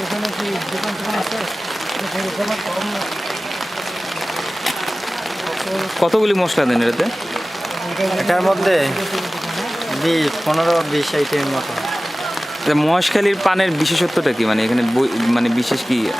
এখানে কি দোকান টোকান আছে কতগুলি মশলা দেন এটাতে? এটার মধ্যে বিশ পনেরো বিশ আইটেম মতো। মহেশখালীর পানের বিশেষত্বটা কি? মানে এখানে বই- মানে বিশেষ কি?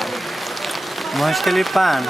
মহেশখালীর পান?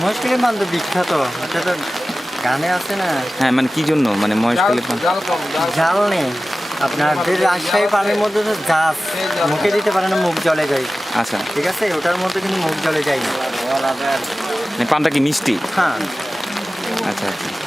মহেশখালীর পান তো বিখ্যাত। এটা তো গানে আছে না? হ্যাঁ মানে কি জন্য? মানে মহেশখালীর পান? জাল নেই। আপনার যে রাজশাহী পানের মধ্যে তো জাস মুখে দিতে পারে না মুখ জলে যায়। আচ্ছা। ঠিক আছে? ওটার মধ্যে কিন্তু মুখ জলে যায় না। মানে পানটা কি মিষ্টি? হ্যাঁ। আচ্ছা আচ্ছা।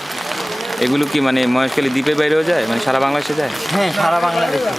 এগুলো কি মানে মহেশখালী দ্বীপের বাইরেও যায়? মানে সারা বাংলাদেশে যায়? হ্যাঁ সারা বাংলাদেশে।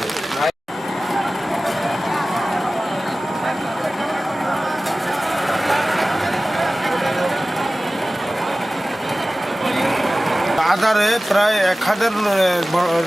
আধারে প্রায় এক হাজার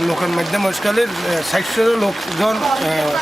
লোকের মধ্যে মুশকিলের সাতশো লোকজন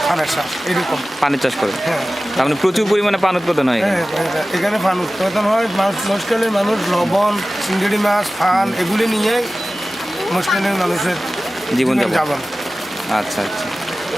পানের চাষ এরকম। পানের চাষ করে? হ্যাঁ। তার মানে প্রচুর পরিমাণে পান উৎপাদন হয় এখানে। পান উৎপাদন হয় মুশকিলের মানুষ লবণ চিংড়ি মাছ ফান এগুলি নিয়ে মুশকিলের মানুষের জীবন যাপন আচ্ছা আচ্ছা।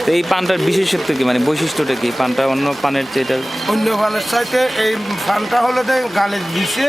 তো এই পানটার বিশেষত্ব কি? মানে বৈশিষ্ট্যটা কি? পানটা অন্য পানের চেয়ে এটা অন্য পানের চাইতে এই পানটা হলো যে গালে দিছে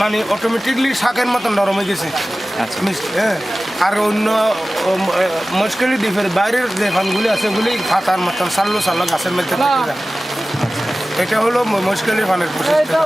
মানে অটোমেটিকলি শাকের মতন নরম হয়ে গেছে। আচ্ছা। হ্যাঁ। আর অন্য মুশকিলি দ্বীপের বাইরের যে ফানগুলি আছে ওগুলি ফাতার মতন সাল্লো সাল্লো গাছের মধ্যে এটা হলো মুশকিলি ফানের বৈশিষ্ট্য।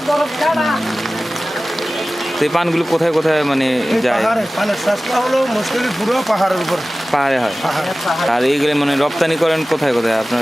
তো এই পানগুলো কোথায় কোথায় মানে যায়? পাহাড়ে ফানের চাষটা হলো মুশকিলি পুরো পাহাড়ের উপর। পাহাড়ে হয়। আর এইগুলো মানে রপ্তানি করেন কোথায় কোথায়? আপনার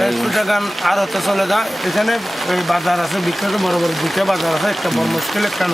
গান আর হতে চলে যায়। এখানে এই বাজার আছে বিখ্যাত বড় বড় দুটো বাজার আছে একটা বড় মুশকিল একটা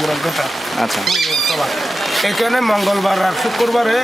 গুড়াটা আচ্ছা। এখানে মঙ্গলবার আর শুক্রবারে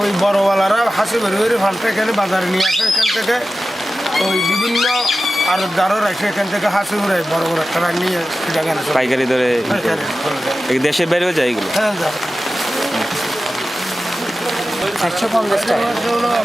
ওই বড়ওয়ালারা হাসি বেরি বেরি ফানটা এখানে বাজারে নিয়ে আসে। এখান থেকে ওই বিভিন্ন আর দারো রাখে এখান থেকে হাসি উড়াই বড় বড় একটা নিয়ে পাইকারি ধরে দেশে বাইরেও যায় এগুলো? হ্যাঁ,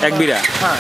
এক বিড়া? হ্যাঁ,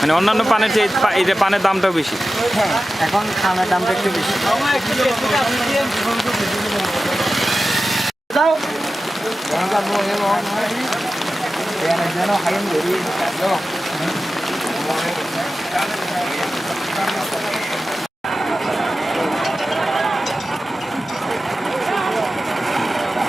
মানে অন্যান্য পানের চেয়ে এই যে পানের দামটাও বেশি? হ্যাঁ, এখন দামটা একটু বেশি।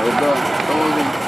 Ito, ito.